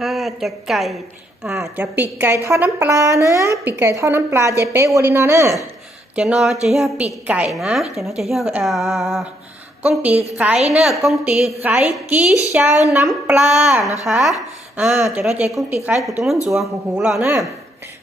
อ่าจะไก่อ่าจะปีกไก่ทอดน้ำปลานะ ปีกไก่ทอดน้ำปลาจะเป๊ะวอลินอนะจะนอจะย่อปีกไก่นะจะนอจะย่อเอ่อกงตีไก่เนอะกงตีไก่กี้เชาน้ำปลานะคะอ่าจะนอจะกงตีไก่กูต้องมันจัวหูหูหรอนะ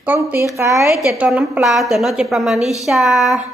กงตีไก่จะตอนน้ำปลาแต่นอจะประมาณนี้ชา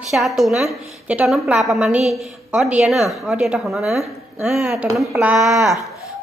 ชาตูนะจะตอนน้ำปลาประมาณนี้ออเดียนะออเดียตอของนอนะอ่าตอนน้ำปลา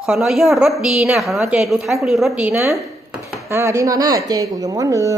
ขอน้อยย่อรสดีนะขอน้อยเจดูท้ายคุรีรสดีนะ อ่าดีนาะนะเจกูอย่ามอนือ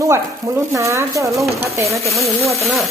นวดมุลุนะเจ้าลงคาเตนะเจมอนือนวดจ้ะเนาะ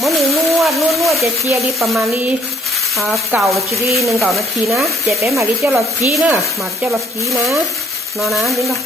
มอนือนวดนวดนวดเจเจียดีประมาณนี้อ่าเก่าละจีหนึ่งเก่านาทีนะเจเป๊มาลีเจ้าลอกี้นะมาเจ้าลอกี้นะนาะนะนี่นาะ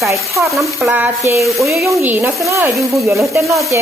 ไก่ทอดน้ำปลาเจโอ้ยยงหยีนะซะเนาะอยู่บุอยู่เลยเต้นเนาะเจ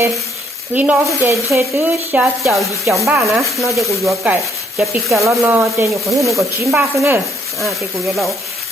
lý nó thì chơi chơi tứ xa chảo gì chồng ba nè nó chơi của vừa cải chơi bị cả nó nó chơi nhiều khối hơn có chín ba thế nè à chơi của จะปิกะแล้วเนาะจะอยู่คนนึงก็ชิ้นบ้าซะเนอะอ่าเจกูยเรา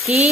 กี้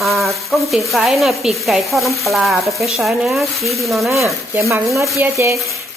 อ่าก้งตีไซน์นะปีกไก่ทอดน้ำปลาตะเกียไซน์นะกี้ดีนอะนะจะมังเนาะเจ๊เจ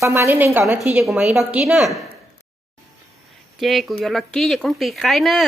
ประมาณนิดนึงก่อนนาทีจะกูมาอีดอกกี้นะเจกูยู่ละกี้จะก้องตีไซน์เนอะ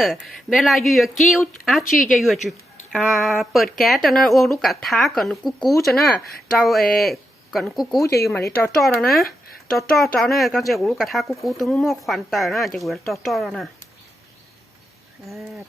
เวลาอยู่ยกี้อาชีจะอยู่จุดอ่าเปิดแก๊สจะน่าอ้วกลูกกะท้าก่อนกูกู้จะน่าเราเอ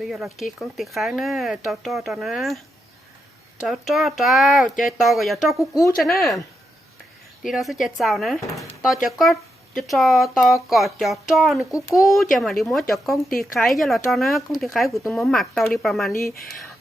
อยากลักกี้กงตีไข่เนอะจอจอจ้านะเจ้าจอเจ้าใจต่อก็อย่าจอกูกูจะนะดีเราสิเจ็ดเจ้านะต่อจะก็ cho cho to cỏ cho cho nữa cú cú cho mà đi mua cho công ty khai cho là cho nó công ty khai của tôi muốn mặc tao đi ประมาณ đi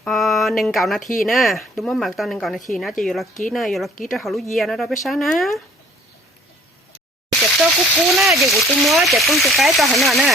à nâng cạo นาทีนะดูว่าหมักตอนหนึ่งเก่านาทีนะจะอยู่ลักกี้นะอยู่ลักกี้จะเขาลูกเยียนะเราไปช้านะจะเจ้ากูกูนะจะกูตัวมัวจะต้องจะไกลต่อหนหน้านะ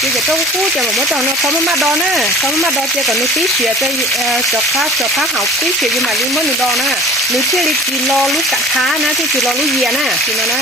จะจะเจ้ากูกูจะบอกว่าตอนนั้เขาไม่มาดอนะเขาไม่มาดอเจะก่อนนึกตีเสียจะเอ่อจะพักจะพักเขาตีเสียอยู่หมาลิ้นมันนึกดอนะหนึกเชื่อลิจีรอลูกกะท้านะที่จีรอลูกเยียนะทีนั้นนะ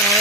อ่า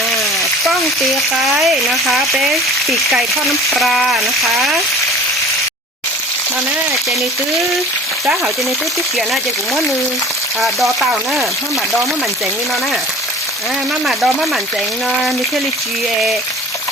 ต้องตีไก่นะคะเป็นปีกไก่ทอดน้ำปลานะคะ มาเนะเจนี่ตื้อจ้าเขาเจนี่ตื้อที่เสียนะเจกูมั่นูอ่าดอเต่าเนะมาหมาดอมาหมันเจ๋งนี่เนาะนะอ่ามาหมาดอมาหมันเจ๋งเนาะนี่คือลิจีเอ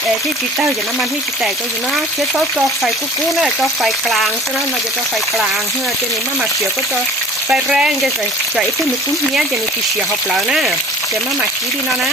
เอที่จีเต้าอย่างน้ำมันที่จีแตกก็อยู่นะเช็ดต๊ะจอไฟกุ๊กๆเนะจอไฟกลางใช่ไหมมันจะจอไฟกลางเฮ้อเจนี่มาหมาเสียก็จะไฟแรงจะใส่ใส่ไอ้ที่มันกุ้งเนี้ยเจนี่จีเสียเขาเปล่านะเจมาหมาขี้ดีเนาะนะ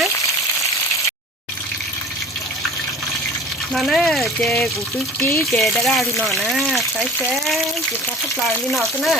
นอนนะเจกูตุ้อกี้เจได้ได้ที่นอนนะใช้แช่เจขอทปลางที่นอนซะนะ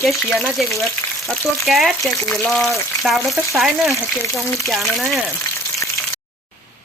เจเสียนะเจกูเอาตัวแก๊สเจกูรอดาวแล้วก็ใช้นะเจจงจ่านะนะ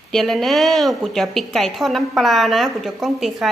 เดี๋ยวแล้ยนะกูจะปิดไก่ทอดน้ำปลานะ กูจะก้องตีไข่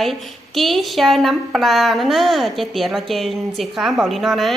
กี้เชาน้ำปลานะนะเจเตี๋ยเราเจสิค้างบอกดีนอนะ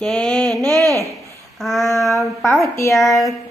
เจเน่ ป้าเตีย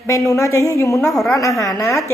เมนูเนาะเจอยู่มุนนอกของร้านอาหารนะเจ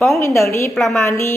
ป้องลินเดอรีประมาณดี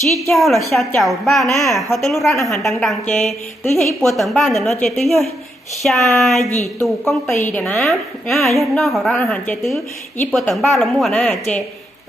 ชี้เจ้าหรือชาเจ้าบ้านนะเขาต้องรู้ร้านอาหารดัง ๆ เจตื้อให้อีปัวเติมบ้านเดี๋ยวเนาะเจตื้อให้ชาหยีตูก้องตีเดี๋ยวนะอ่ายอดนอกของร้านอาหารเจตื้ออีปัวเติมบ้านละมั่วนะเจ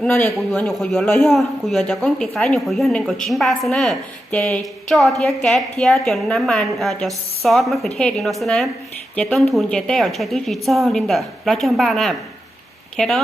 nó này của yuan nhiều khối yuan lấy ha của yuan cho con tí cái nhiều khối yuan nên có chín ba xí nè để cho thía két thía cho น้ำมันเอ่อจะซอสมะเขือเทศดีเนาะซะนะ แค่ đó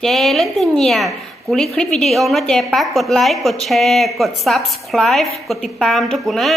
เจเล่นตัวเนี่ยกูรีคลิปวิดีโอนะเจปักกดไลค์กดแชร์กด subscribe กดติดตามทุกกูนะ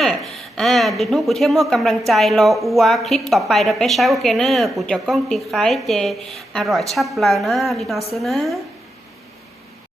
อ่าเดี๋ยวนู้กูเที่ยวมั่วกำลังใจรออัวคลิปต่อไปเราไปใช้โอเคเนอร์กูจะกล้องตีไคร้เจอร่อยชับเลยนะลีนอซื้อนะ